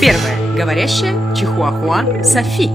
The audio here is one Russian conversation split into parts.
Первая говорящая чихуахуа Софи.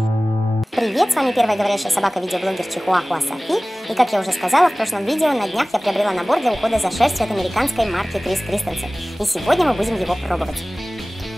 Привет, с вами первая говорящая собака-видеоблогер Чихуахуа Софи. И как я уже сказала в прошлом видео, на днях я приобрела набор для ухода за шерстью от американской марки Крис Кристенсен. И сегодня мы будем его пробовать.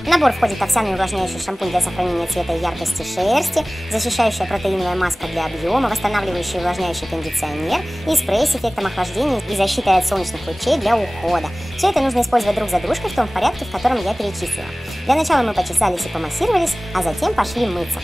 В набор входит овсяный увлажняющий шампунь для сохранения цвета и яркости шерсти, защищающая протеиновая маска для объема, восстанавливающий увлажняющий кондиционер и спрей с эффектом охлаждения и защитой от солнечных лучей для ухода. Все это нужно использовать друг за дружкой в том порядке, в котором я перечислила. Для начала мы почесались и помассировались, а затем пошли мыться.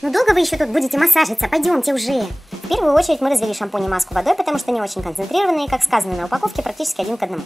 Ну долго вы еще тут будете массажиться? Пойдемте уже. В первую очередь мы развели шампунь и маску водой, потому что они очень концентрированные, как сказано на упаковке, практически один к одному.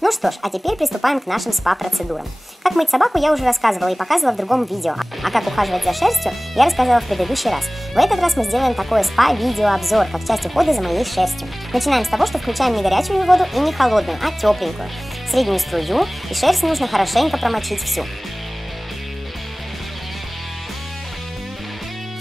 Ну что ж, а теперь приступаем к нашим спа-процедурам. Как мыть собаку я уже рассказывала и показывала в другом видео, а как ухаживать за шерстью я рассказывала в предыдущий раз. В этот раз мы сделаем такое спа-видеообзор, как часть ухода за моей шерстью. Начинаем с того, что включаем не горячую воду и не холодную, а тепленькую. Среднюю струю, и шерсть нужно хорошенько промочить всю.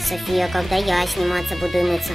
София, когда я сниматься буду и мыться?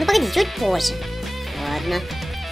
Ну погоди, чуть позже. Ладно.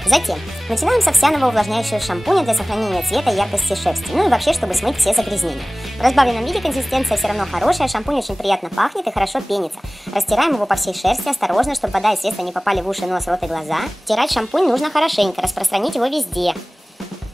Затем начинаем с овсяного увлажняющего шампуня для сохранения цвета и яркости шерсти, ну и вообще, чтобы смыть все загрязнения. В разбавленном виде консистенция все равно хорошая, шампунь очень приятно пахнет и хорошо пенится. Растираем его по всей шерсти осторожно, чтобы вода и средства не попали в уши, нос, рот и глаза. Тирать шампунь нужно хорошенько, распространить его везде.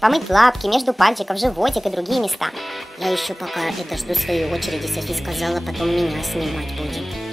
Помыть лапки, между пальчиков, животик и другие места. Я еще пока это жду своей очереди, Софи сказала, потом меня снимать будем.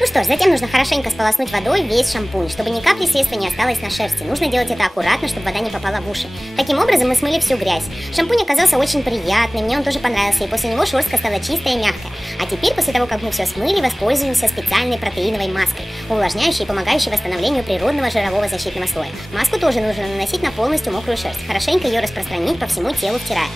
Ну что ж, затем нужно хорошенько сполоснуть водой весь шампунь, чтобы ни капли средства не осталось на шерсти. Нужно делать это аккуратно, чтобы вода не попала в уши. Таким образом мы смыли всю грязь. Шампунь оказался очень приятный, мне он тоже понравился, и после него шерстка стала чистая и мягкая. А теперь, после того, как мы все смыли, воспользуемся специальной протеиновой маской, увлажняющей и помогающей восстановлению природного жирового защитного слоя. Маску тоже нужно наносить на полностью мокрую шерсть. Хорошенько ее распространить по всему телу, втирая.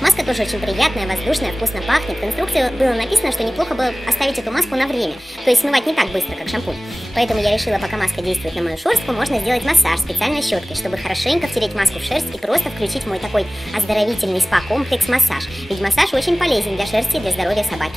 Маска тоже очень приятная, воздушная, вкусно пахнет. В инструкции было написано, что неплохо было оставить эту маску на время, то есть смывать не так быстро, как шампунь. Поэтому я решила, пока маска действует на мою шерстку, можно сделать массаж специальной щеткой, чтобы хорошенько втереть маску в шерсть и просто включить мой такой оздоровительный спа-комплекс массаж. Ведь массаж очень полезен для шерсти и для здоровья собаки.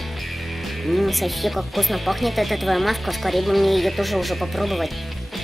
Ммм, София, как вкусно пахнет эта твоя маска, скорее бы мне ее тоже уже попробовать.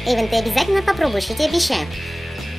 Эйвен, ты обязательно попробуешь, я тебе обещаю.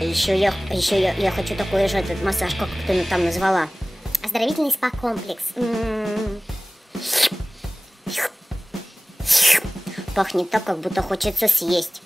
Еще я, еще я, я хочу такой же этот массаж, как ты там назвала. Оздоровительный спа-комплекс. М-м-м. Пахнет так, как будто хочется съесть.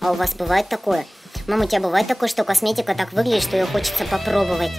А у вас бывает такое? Мама, у тебя бывает такое, что косметика так выглядит, что ее хочется попробовать?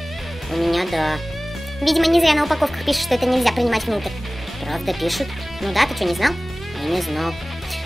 У меня да. Видимо, не зря на упаковках пишут, что это нельзя принимать внутрь. Правда пишут? Ну да, ты что, не знал? Я не знал.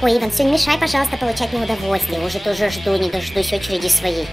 Ой, Иван, все, не мешай, пожалуйста, получать мне удовольствие. Уже тоже жду, не дождусь очереди своей.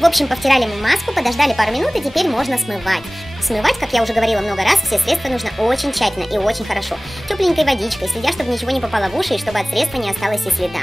В общем, повтирали мы маску, подождали пару минут, и теперь можно смывать. Смывать, как я уже говорила много раз, все средства нужно очень тщательно и очень хорошо. Тепленькой водичкой, следя, чтобы ничего не попало в уши и чтобы от средства не осталось и следа.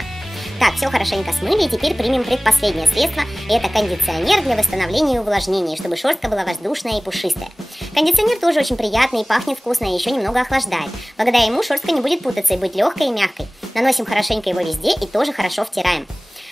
Так, все хорошенько смыли, и теперь примем предпоследнее средство. Это кондиционер для восстановления и увлажнения, чтобы шерстка была воздушная и пушистая. Кондиционер тоже очень приятный пахнет вкусно, и еще немного охлаждает. Благодаря ему шерстка не будет путаться и быть легкой и мягкой. Наносим хорошенько его везде и тоже хорошо втираем.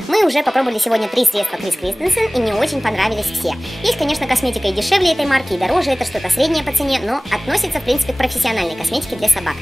Мы уже попробовали сегодня три средства Крис Кристенсен и не очень понравились все. Есть, конечно, косметика и дешевле этой марки, и дороже, это что-то среднее по цене, но относится, в принципе, к профессиональной косметике для собак.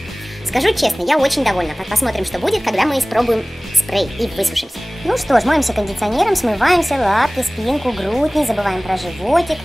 Скажу честно, я очень довольна. Посмотрим, что будет, когда мы испробуем спрей и высушимся. Ну что ж, моемся кондиционером, смываемся, лапки, спинку, грудь, не забываем про животик.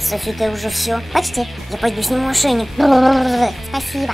Софи, ты уже все. Почти. Я пойду сниму ошейник. Спасибо.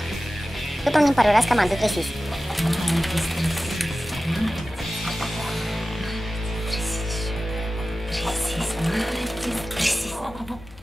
Выполним пару раз команду трясись.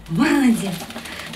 Молодец,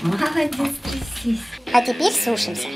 молодец, трясись. А теперь сушимся.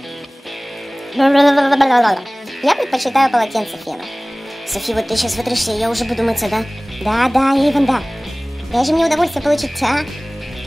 Я предпочитаю полотенце фену. Софи, вот ты сейчас вытрешься, я уже буду мыться, да? Да, да, Иван, да. Дай же мне удовольствие получить, а?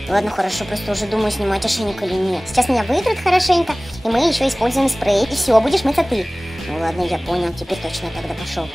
Ладно, хорошо, просто уже думаю, снимать ошейник или нет. Сейчас меня вытрут хорошенько, и мы еще используем спрей, и все, будешь мыться ты. Ну ладно, я понял, теперь точно тогда пошел.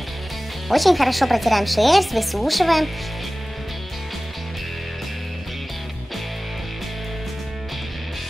Очень хорошо протираем шерсть, высушиваем.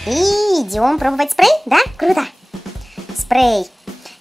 И идем пробовать спрей, да? Круто! Спрей.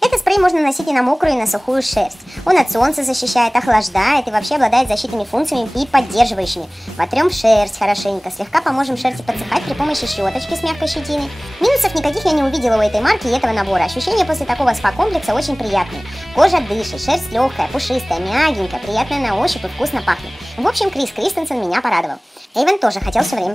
Этот спрей можно носить и на мокрую, и на сухую шерсть. Он от солнца защищает, охлаждает и вообще обладает защитными функциями и поддерживающими. Вотрем шерсть хорошенько, слегка поможем шерсти подсыхать при помощи щеточки с мягкой щетиной. Минусов никаких я не увидела у этой марки и этого набора. Ощущения после такого спа-комплекса очень приятные. Кожа дышит, шерсть легкая, пушистая, мягенькая, приятная на ощупь и вкусно пахнет. В общем, Крис Кристенсен меня порадовал. Эйвен тоже хотел все время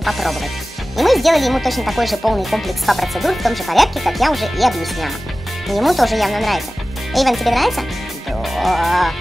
попробовать. И мы сделали ему точно такой же полный комплекс спа-процедур в том же порядке, как я уже и объясняла. Ему тоже явно нравится. Эйвен, тебе нравится? Да.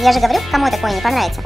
Я же говорю, кому такое не понравится.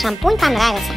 Шампунь понравился.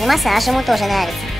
И массаж ему тоже нравится.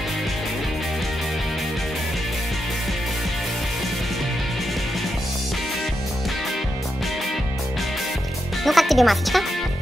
Ну как тебе масочка?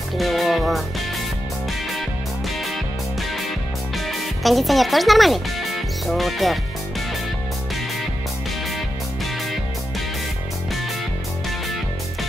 Клево. Кондиционер тоже нормальный? Супер.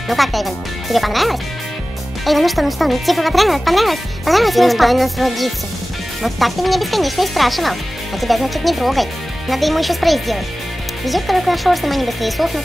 Ну как, Эйвен, тебе понравилось? Эйвен, ну что, ну что, ну типа понравилось, понравилось, понравилось Ну, мой спа? дай насладиться. Вот так ты меня бесконечно и спрашивал. А тебя, значит, не трогай. Надо ему еще спрей сделать. Везет, короче, шерстным, они быстрее сохнут.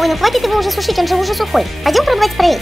Ой, ну хватит его уже сушить, он же уже сухой. Пойдем пробовать спрей.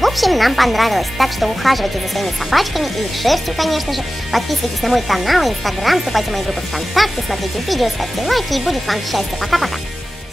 В общем, нам понравилось. Так что ухаживайте за своими собачками и их шерстью, конечно же. Подписывайтесь на мой канал, инстаграм, вступайте в мои группы ВКонтакте, смотрите видео, ставьте лайки и будет вам счастье. Пока-пока.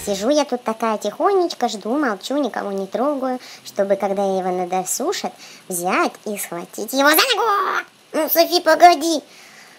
Сижу я тут такая тихонечко, жду, молчу, никого не трогаю, чтобы, когда его надосушат, взять и схватить его за ногу. Ну, Софи, погоди.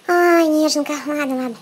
Ай, неженка, ладно, ладно.